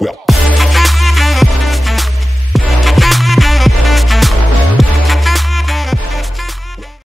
Well.